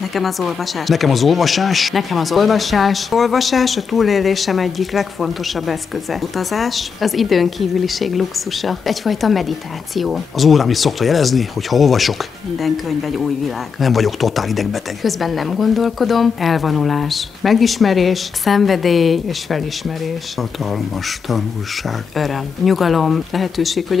Nekem az olvasás. Nekem az olvasás, Nekem az olvasás, Olvasás a túlélésem egyik legfontosabb eszköze. Utazás. az időn kívüliség luxusa. Egyfajta meditáció. az órám is szokta jelezni, hogy ha olvasok, Minden könyv egy új világ. nem vagyok totál idegbeteg. Közben nem gondolkodom, elvonulás, Megismerés szenvedély, és felismerés. hatalmas tanulság, öröm, nyugalom, lehetőség, hogy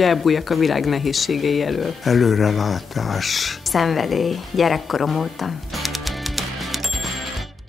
elbújjak a világ nehézségei elől. előrelátás, szenvedély, gyerekkorom óta.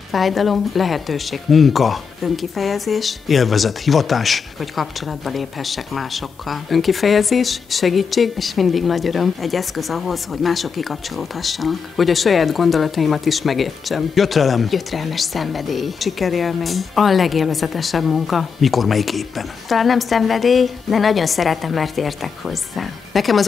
Fájdalom, Lehetőség, Munka, Önkifejezés. élvezet, hivatás, hogy kapcsolatba léphessek másokkal. önkifejezés, segítség, És mindig nagy öröm. Egy eszköz ahhoz, hogy mások kikapcsolódhassanak. hogy a saját gondolataimat is megértsem. gyötrelem, Gyötrelmes szenvedély. Sikerélmény. A legélvezetesebb munka. mikor melyik éppen. Talán nem szenvedély, de nagyon szeretem, mert értek hozzá. Nekem az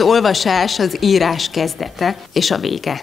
olvasás az írás kezdete és a vége.